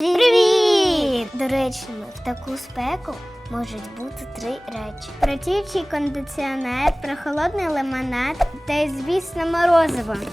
Привіт! До речі, в таку спеку можуть бути три речі: працюючий кондиціонер, прохолодний лимонад та, й, звісно, морозиво.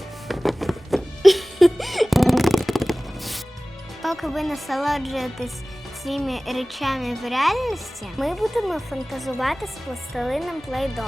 Поки ви насолоджуєтесь цими речами в реальності, ми будемо фантазувати з пластилином плейдо.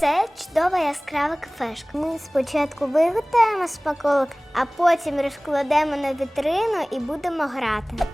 Це чудова яскрава кафешка. Ми спочатку виготаємо смаколик, а потім розкладемо на вітрину і будемо грати.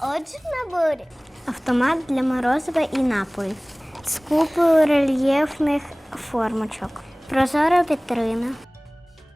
Отже, в наборі автомат для морозива і напоїв з купою рельєфних формочок, прозора вітрина,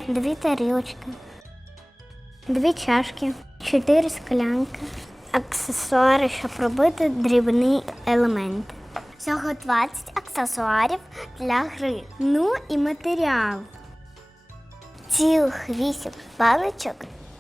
дві тарілочки, дві чашки, чотири склянки, аксесуари, щоб робити дрібні елементи. Всього 20 аксесуарів для гри. Ну і матеріал. Цілих 8 баночок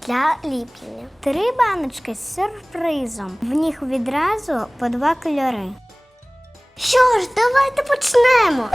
для ліплення. Три баночки з сюрпризом. В них відразу по два кольори. Що ж, давайте почнемо.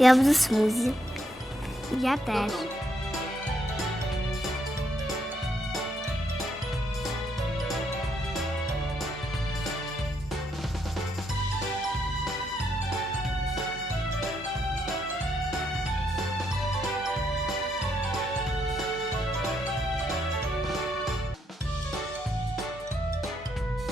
Я буду смузі. Я теж.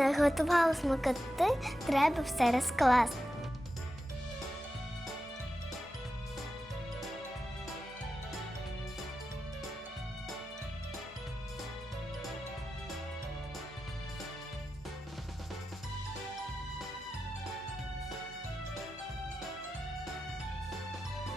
Ми наготували смакоти, треба все розкласти.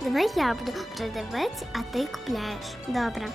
Давай я буду продавець, а ти купляєш. Добре.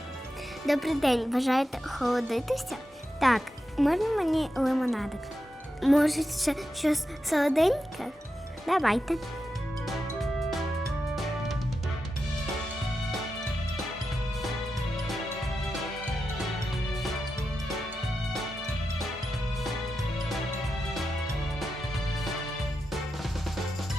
Добрий день. Бажаєте охолодитися? Так, можна мені лимонадик? Може, ще щось солоденьке? Давайте.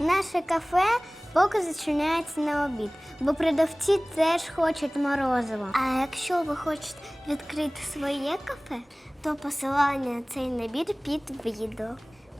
Наше кафе поки зачиняється на обід, бо продавці теж хочуть морозиво. А якщо ви хочете відкрити своє кафе, то посилання на цей набір під відео.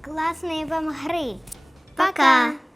Класної вам гри! Пока!